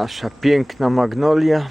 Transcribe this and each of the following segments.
nasza piękna magnolia.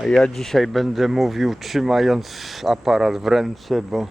A ja dzisiaj będę mówił trzymając aparat w ręce, bo,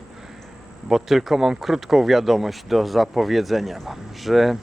bo tylko mam krótką wiadomość do zapowiedzenia Wam, że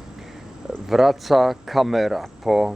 wraca kamera po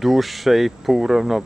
dłuższej, pół, no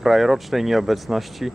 nieobecności.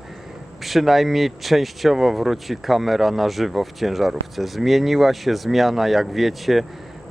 Przynajmniej częściowo wróci kamera na żywo w ciężarówce. Zmieniła się zmiana, jak wiecie,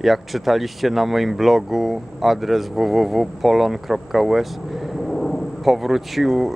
jak czytaliście na moim blogu, adres www.polon.us powrócił,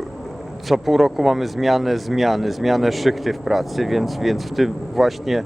co pół roku mamy zmianę zmiany, zmianę szychty w pracy, więc, więc w tym właśnie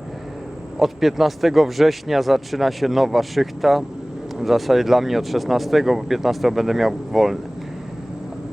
od 15 września zaczyna się nowa szychta, w zasadzie dla mnie od 16, bo 15 będę miał wolny.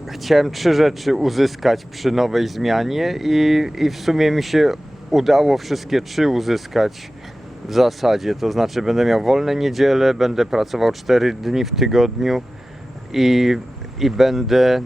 Chciałem trzy rzeczy uzyskać przy nowej zmianie i, i w sumie mi się udało wszystkie trzy uzyskać w zasadzie. To znaczy będę miał wolne niedzielę, będę pracował 4 dni w tygodniu i, i będę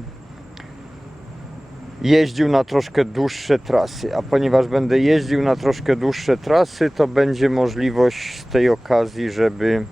jeździł na troszkę dłuższe trasy. A ponieważ będę jeździł na troszkę dłuższe trasy, to będzie możliwość z tej okazji, żeby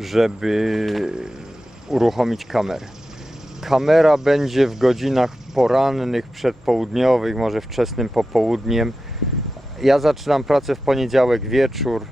żeby uruchomić kamerę. Kamera będzie w godzinach porannych, przedpołudniowych, może wczesnym popołudniem. Ja zaczynam pracę w poniedziałek wieczór,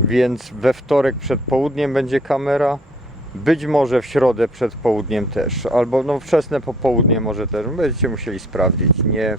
więc we wtorek przed południem będzie kamera. Być może w środę przed południem też, albo no wczesne popołudnie może też. Będziecie musieli sprawdzić. Nie,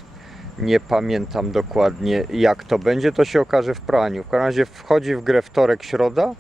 nie pamiętam dokładnie jak to będzie. To się okaże w praniu. W każdym razie wchodzi w grę wtorek, środa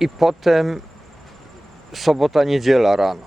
i potem sobota, niedziela rano.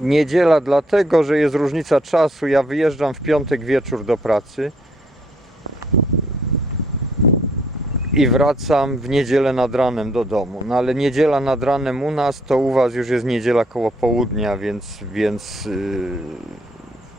Niedziela dlatego, że jest różnica czasu. Ja wyjeżdżam w piątek wieczór do pracy i wracam w niedzielę nad ranem do domu. No ale niedziela nad ranem u nas to u Was już jest niedziela koło południa, więc, więc yy,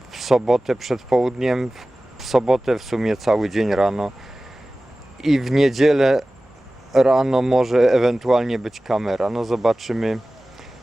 w sobotę przed południem, w sobotę w sumie cały dzień rano i w niedzielę rano może ewentualnie być kamera. No zobaczymy,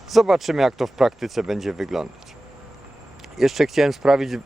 zobaczymy jak to w praktyce będzie wyglądać. Jeszcze chciałem sprawić, yy,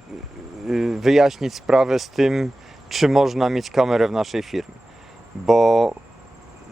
wyjaśnić sprawę z tym, czy można mieć kamerę w naszej firmie. Bo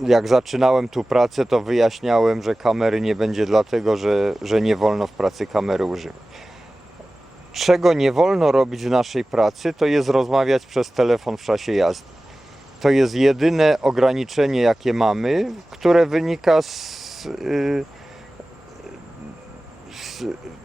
jak zaczynałem tu pracę, to wyjaśniałem, że kamery nie będzie dlatego, że, że nie wolno w pracy kamery używać. Czego nie wolno robić w naszej pracy, to jest rozmawiać przez telefon w czasie jazdy. To jest jedyne ograniczenie, jakie mamy, które wynika z, yy, z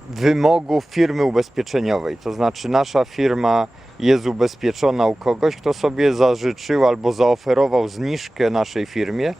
wymogów firmy ubezpieczeniowej. To znaczy, nasza firma jest ubezpieczona u kogoś, kto sobie zażyczył albo zaoferował zniżkę naszej firmie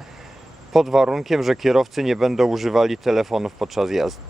pod warunkiem, że kierowcy nie będą używali telefonów podczas jazdy.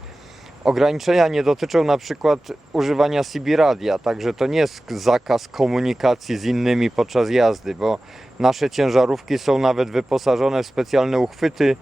Ograniczenia nie dotyczą na przykład używania CB radia, także to nie jest zakaz komunikacji z innymi podczas jazdy, bo nasze ciężarówki są nawet wyposażone w specjalne uchwyty,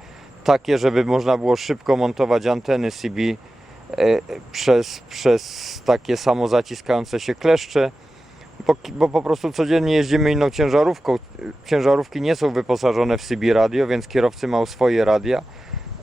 takie, żeby można było szybko montować anteny CB e, przez, przez takie samozaciskające się kleszcze, bo, bo po prostu codziennie jeździmy inną ciężarówką. Ciężarówki nie są wyposażone w CB radio, więc kierowcy mają swoje radia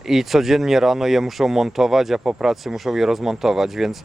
i codziennie rano je muszą montować, a po pracy muszą je rozmontować, więc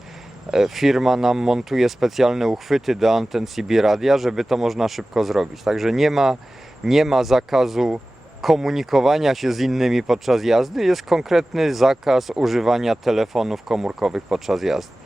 e, firma nam montuje specjalne uchwyty do anten CB radia, żeby to można szybko zrobić. Także nie ma, nie ma zakazu komunikowania się z innymi podczas jazdy, jest konkretny zakaz używania telefonów komórkowych podczas jazdy.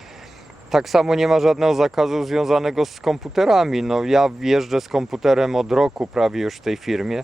Tak samo nie ma żadnego zakazu związanego z komputerami. No, ja jeżdżę z komputerem od roku prawie już w tej firmie.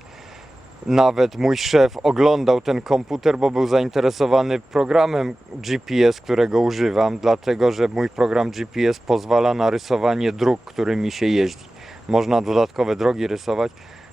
Nawet mój szef oglądał ten komputer, bo był zainteresowany programem GPS, którego używam, dlatego że mój program GPS pozwala na rysowanie dróg, którymi się jeździ. Można dodatkowe drogi rysować,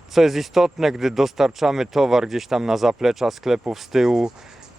co jest istotne, gdy dostarczamy towar gdzieś tam na zaplecza sklepów z tyłu.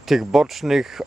Tych bocznych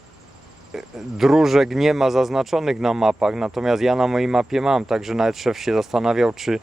dróżek nie ma zaznaczonych na mapach, natomiast ja na mojej mapie mam, także nawet szef się zastanawiał, czy,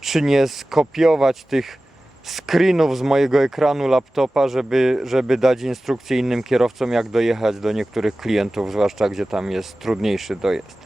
czy nie skopiować tych screenów z mojego ekranu laptopa, żeby, żeby dać instrukcje innym kierowcom, jak dojechać do niektórych klientów, zwłaszcza gdzie tam jest trudniejszy dojazd.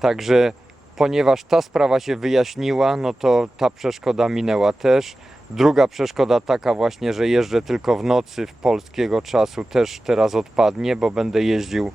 Także ponieważ ta sprawa się wyjaśniła, no to ta przeszkoda minęła też. Druga przeszkoda taka właśnie, że jeżdżę tylko w nocy w polskiego czasu też teraz odpadnie, bo będę jeździł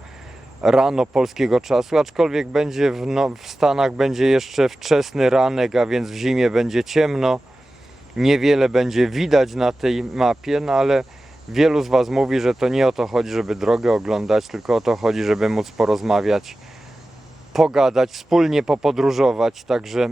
rano polskiego czasu, aczkolwiek będzie w, no, w Stanach będzie jeszcze wczesny ranek, a więc w zimie będzie ciemno. Niewiele będzie widać na tej mapie, no ale Wielu z Was mówi, że to nie o to chodzi, żeby drogę oglądać, tylko o to chodzi, żeby móc porozmawiać, pogadać, wspólnie popodróżować. Także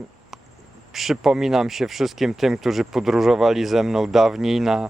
przypominam się wszystkim tym, którzy podróżowali ze mną dawniej na,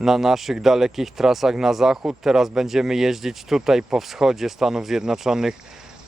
na naszych dalekich trasach na zachód. Teraz będziemy jeździć tutaj po wschodzie Stanów Zjednoczonych.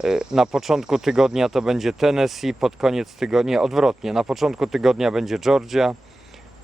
E, Na początku tygodnia to będzie Tennessee, pod koniec tygodnia, odwrotnie, na początku tygodnia będzie Georgia,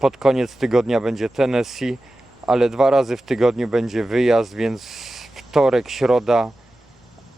pod koniec tygodnia będzie Tennessee, ale dwa razy w tygodniu będzie wyjazd, więc wtorek, środa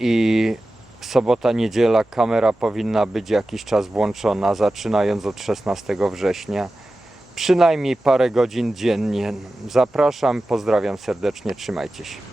i sobota, niedziela kamera powinna być jakiś czas włączona, zaczynając od 16 września. Przynajmniej parę godzin dziennie. Zapraszam, pozdrawiam serdecznie, trzymajcie się.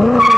Mm-hmm.